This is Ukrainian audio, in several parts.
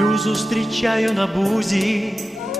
Зорю зустрічаю на бузі,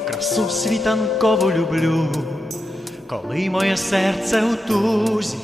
красу світанкову люблю, коли моє серце у тузі,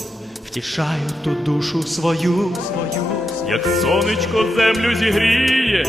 втішаю ту душу свою, свою. Як сонечко землю зігріє,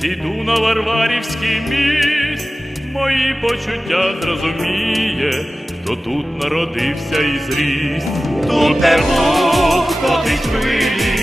зійду на Варварівський міст, мої почуття зрозуміє, хто тут народився і зріс. Тут тепло ходить хвилі,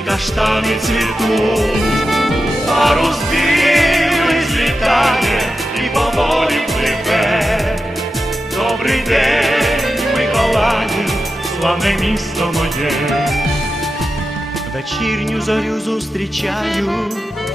і каштани цвітуть, парус білий злітає і поволі пливе. Добрий день, Миколаї, славне місто моє. Вечірню зорю зустрічаю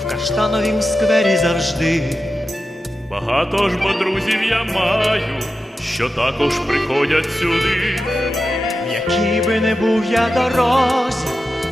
в каштановім сквері завжди. Багато ж бо друзів я маю, що також приходять сюди. В якій би не був я дорозі,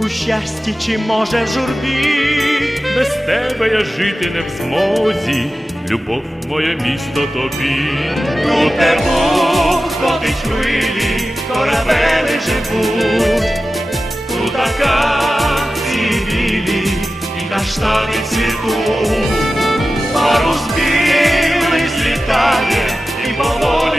у щасті чи може в журбі, Без тебе я жити не в змозі, любов моє місто тобі. тут тепло ходить хвилі, корабели живуть, тут акації білі і каштани цвітуть, парус білий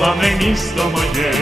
славне місто моє.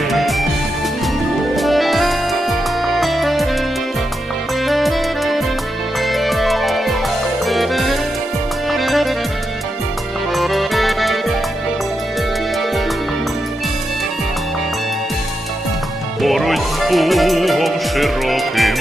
Поруч з пугом широким,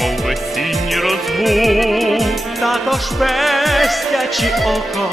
мов весінній розбув. Також пестячі око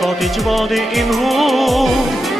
котить води інгу.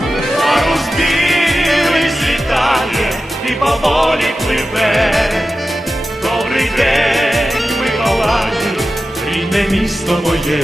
Місто моє.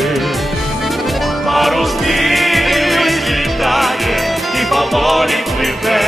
Парус білий злітає і поволі пливе.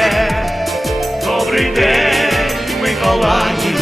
Добрий день, Миколаїв,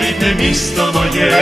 рідне місто моє.